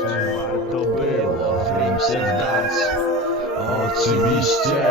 Czy warto było w rym się wdać? Oczywiście,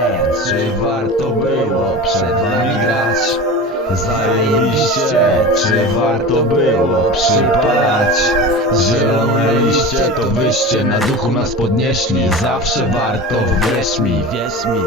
czy warto było przed wami grać? Zajebiście, czy warto było przypalać? Zielone liście to wyście na duchu nas podnieśli Zawsze warto, wierz mi, wierz mi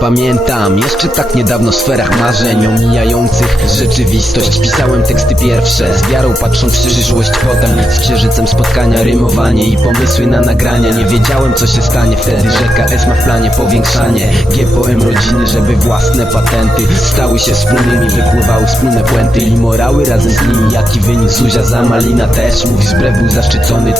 Pamiętam, jeszcze tak niedawno w sferach marzeń omijających rzeczywistość. Pisałem teksty pierwsze, z wiarą patrząc w przyszłość. Potem Z księżycem spotkania, rymowanie i pomysły na nagrania Nie wiedziałem co się stanie wtedy, że KS ma w planie powiększanie GPM rodziny, żeby własne patenty Stały się wspólnymi, wypływały wspólne puenty I morały razem z nimi, jaki wynik Zuzia za Malina też Mówisz, wbrew był zaszczycony,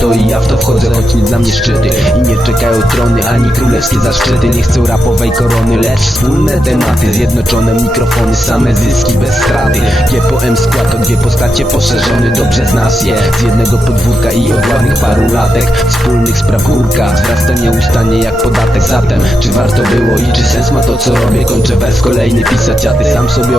to i ja w to wchodzę. Choć nie dla mnie szczyty i nie czekają trony Ani królewskie zaszczyty, nie chcę rapowej korony Lecz wspólne tematy, zjednoczone mikrofony Same zyski bez straty. GPM skład to dwie postacie poszerzone Dobrze znasz je, z jednego podwórka i od ładnych paru latek Wspólnych spraw górka, wzrasta nieustannie jak podatek Zatem, czy warto było i czy sens ma to co robię? Kończę wers kolejny pisać, a ty sam sobie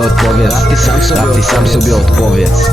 odpowiedz. A ty sam sobie, a ty sam sobie odpowiedz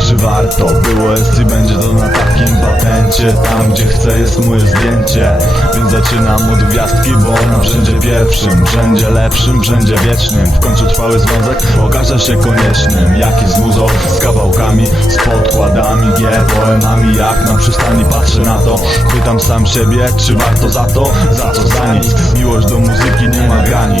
i będzie to na takim patencie. Tam gdzie chcę jest moje zdjęcie. Więc zaczynam od gwiazdki, bo ona wszędzie pierwszym Wszędzie lepszym, wszędzie wiecznym. W końcu trwały związek okaże się koniecznym. Jaki z muzą, z kawałkami, z podkładami G, poemami, jak na przystani patrzę na to Pytam sam siebie, czy warto za to, za co za nic. Miłość do muzyki nie ma granic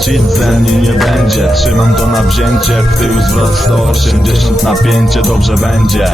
Szlachcic ze mnie nie będzie. Trzymam to na wzięcie, w tył zwrot 180 napięcie, dobrze będzie.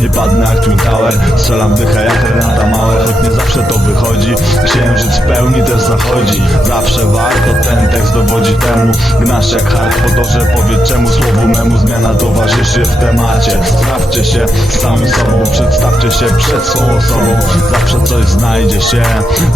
Nie padnę jak Twin Tower, strzelam dychę jak Renata Mauer Choć nie zawsze to wychodzi, księżyc pełni też zachodzi. Zawsze warto, ten tekst dowodzi temu Gnasz jak hard po to, że powie czemu słowu memu Zmiana towarzyszy w temacie. Sprawdźcie się z samym sobą, przedstawcie się przed swą osobą. Zawsze coś znajdzie się,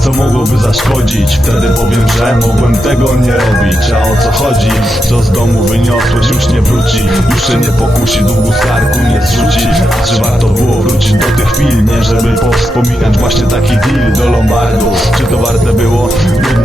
co mogłoby zaszkodzić. Wtedy powiem, że mogłem tego nie robić A o co chodzi? Co z domu wyniosłeś już nie wróci Już się nie pokusi, długu z karku nie zrzuci A czy warto było wrócić do tych chwil? Nie żeby powspominać właśnie taki deal do Lombardu Czy to warte było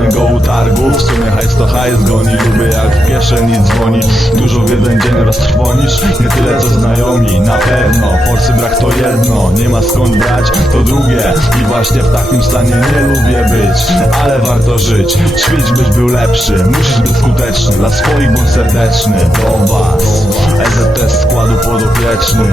jednego utargu? W sumie hajs to hajs goni Lubię jak w kieszeni dzwoni. Dużo w jeden dzień roztrwonisz Nie tyle co znajomi, na pewno. Forsy brak to jedno, nie ma skąd brać To drugie. I właśnie w takim stanie nie lubię być Ale warto żyć, świeć byś był lepszy Musisz być skuteczny, dla swoich bądź serdeczny Do was. EZT składu podopieczny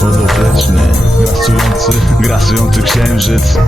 Podopieczny Grasujący, grasujący księżyc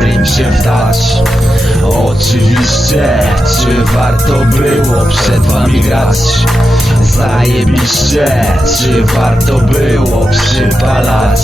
było w rym się wdać? Oczywiście, czy warto było przed wami grać? Zajebiście, czy warto było przypalać?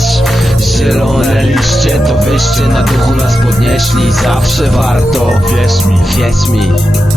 Zielone liście to wyście na duchu nas podnieśli Zawsze warto, wierz mi, wierz mi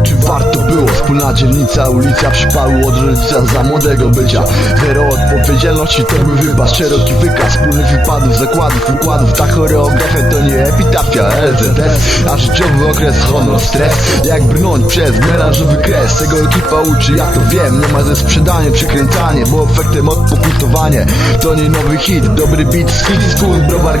Czy warto było? Wspólna dzielnica, ulica przypały od rodzica za młodego bycia Zero odpowiedzialności to by wybacz Szeroki wykaz wspólnych wypadów, zakładów, układów Ta choreografia to nie epitafia LZS, a życiowy okres honor, stres. Jak brnąć przez melanżowy kres? Tego ekipa uczy, ja to wiem. Nie ma ze sprzedanie, przekręcanie Bo efektem odpokutowanie To nie nowy hit, dobry beat, hit, skór, browar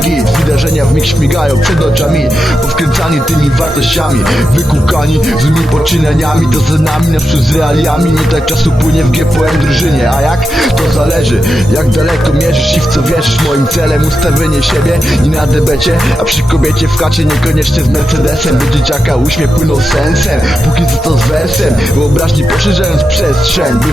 git. Wydarzenia w mig śmigają przed oczami. Powkręcani tymi wartościami. Wykukani złymi poczynaniami. To za nami, naprzód z realiami. Nie tak czasu płynie w GPM drużynie. A jak? To zależy Jak daleko mierzysz i w co wierzysz. Moim celem ustawienie siebie i na debecie A przy kobiecie w kacie niekoniecznie z Mercedesem By dzieciaka uśmiech płynął sensem. Póki co to z wersem. Wyobraźni poszerzając przestrzeń By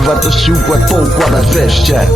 wartości układ poukładać wreszcie